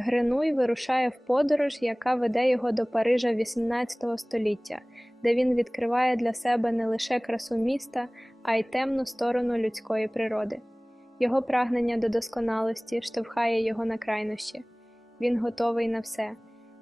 Гринуй вирушає в подорож, яка веде його до Парижа 18 століття, де він відкриває для себе не лише красу міста, а й темну сторону людської природи. Його прагнення до досконалості штовхає його на крайнощі. Він готовий на все,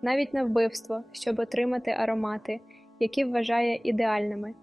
навіть на вбивство, щоб отримати аромати, які вважає ідеальними.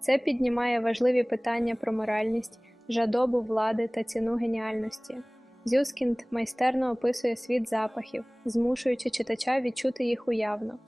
Це піднімає важливі питання про моральність, жадобу влади та ціну геніальності. Зюскінд майстерно описує світ запахів, змушуючи читача відчути їх уявно.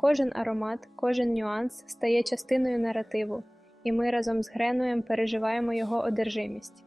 Кожен аромат, кожен нюанс стає частиною наративу, і ми разом з Гренуєм переживаємо його одержимість.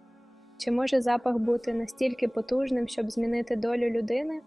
Чи може запах бути настільки потужним, щоб змінити долю людини?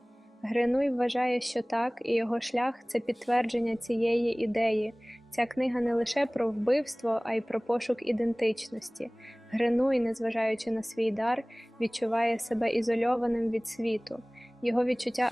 Гренуй вважає, що так, і його шлях це підтвердження цієї ідеї. Ця книга не лише про вбивство, а й про пошук ідентичності. Гренуй, незважаючи на свій дар, відчуває себе ізольованим від світу. Його відчуття